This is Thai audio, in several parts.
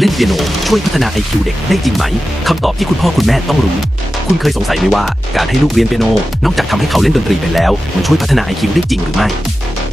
เล่นเปียโนช่วยพัฒนา IQ เด็กได้จริงไหม คำตอบที่คุณพ่อคุณแม่ต้องรู้ คุณเคยสงสัยไหมว่าการให้ลูกเรียนเปียโน นอกจากทำให้เขาเล่นดนตรีเป็นแล้ว มันช่วยพัฒนา IQ ได้จริงหรือไม่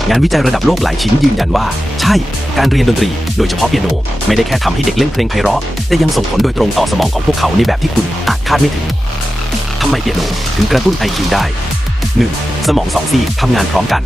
งานวิจัยระดับโลกหลายชิ้นยืนยันว่า ใช่ การเรียนดนตรี โดยเฉพาะเปียโน ไม่ได้แค่ทำให้เด็กเล่นเพลงไพเราะ แต่ยังส่งผลโดยตรงต่อสมองของพวกเขาในแบบที่คุณอาจคาดไม่ถึงทำไมเปียโนถึงกระตุ้น IQ ได้ 1. สมองสองซีกทำงานพร้อมกัน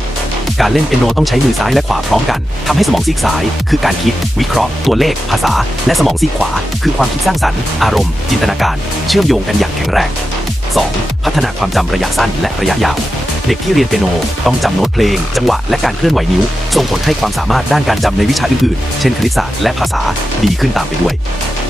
การเล่นเปียโนต้องใช้มือซ้ายและขวาพร้อมกันทำให้สมองซีกซ้าย คือการคิด วิเคราะห์ ตัวเลข ภาษา และสมองซีกขวา คือความคิดสร้างสรรค์ อารมณ์ จินตนาการ เชื่อมโยงกันอย่างแข็งแรง 2. พัฒนาความจำระยะสั้นและระยะยาว เด็กที่เรียนเปียโนต้องจำโน้ตเพลง จังหวะ และการเคลื่อนไหวนิ้ว ส่งผลให้ความสามารถด้านการจำในวิชาอื่นๆ เช่นคณิตศาสตร์และภาษา ดีขึ้นตามไปด้วย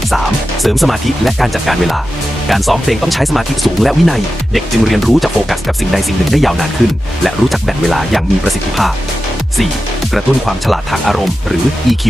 3. เสริมสมาธิและการจัดการเวลา การซ้อมเพลงต้องใช้สมาธิสูงและวินัย เด็กจึงเรียนรู้จะโฟกัสกับสิ่งใดสิ่งหนึ่งได้ยาวนานขึ้น และรู้จักแบ่งเวลาอย่างมีประสิทธิภาพ 4. กระตุ้นความฉลาดทางอารมณ์ หรือ EQ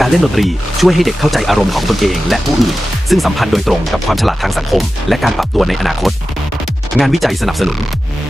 การเล่นดนตรีช่วยให้เด็กเข้าใจอารมณ์ของตนเองและผู้อื่น ซึ่งสัมพันธ์โดยตรงกับความฉลาดทางสังคม และการปรับตัวในอนาคต งานวิจัยสนับสนุน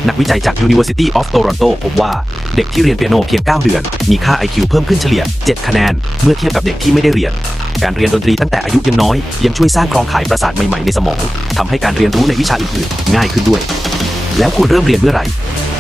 นักวิจัยจาก University of Toronto พบว่าเด็กที่เรียนเปียโนเพียง 9 เดือน มีค่า IQ เพิ่มขึ้นเฉลี่ย 7 คะแนน เมื่อเทียบกับเด็กที่ไม่ได้เรียน การเรียนดนตรีตั้งแต่อายุยังน้อย ยังช่วยสร้างโครงข่ายประสาทใหม่ๆในสมองทำให้การเรียนรู้ในวิชาอื่นๆ ง่ายขึ้นด้วย แล้วคุณเริ่มเรียนเมื่อไหร่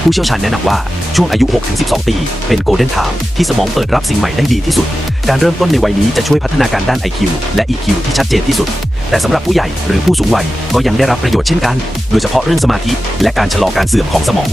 ผู้เชี่ยวชาญแนะนำว่าช่วงอายุ 6-12 ปี เป็นโกลเด้นไทม์ที่สมองเปิดรับสิ่งใหม่ได้ดีที่สุด การเริ่มต้นในวัยนี้จะช่วยพัฒนาการด้าน IQ และ EQ ที่ชัดเจนที่สุด แต่สำหรับผู้ใหญ่หรือผู้สูงวัยก็ยังได้รับประโยชน์เช่นกัน โดยเฉพาะเรื่องสมาธิ และการชะลอการเสื่อมของสมอง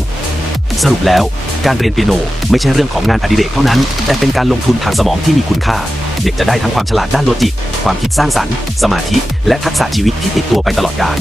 สรุปแล้ว การเรียนเปียโนไม่ใช่เรื่องของงานอดิเรกเท่านั้น แต่เป็นการลงทุนทางสมองที่มีคุณค่า เด็กจะได้ทั้งความฉลาดด้านโลจิก ความคิดสร้างสรรค์ สมาธิ และทักษะชีวิตที่ติดตัวไปตลอดกาล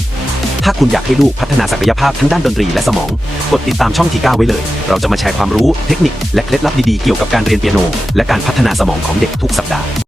ถ้าคุณอยากให้ลูกพัฒนาศักยภาพทั้งด้านดนตรีและสมอง กดติดตามช่องทีก้าไว้เลย เราจะมาแชร์ความรู้ เทคนิค และเคล็ดลับดีๆ เกี่ยวกับการเรียนเปียโน และการพัฒนาสมองของเด็กทุกสัปดาห์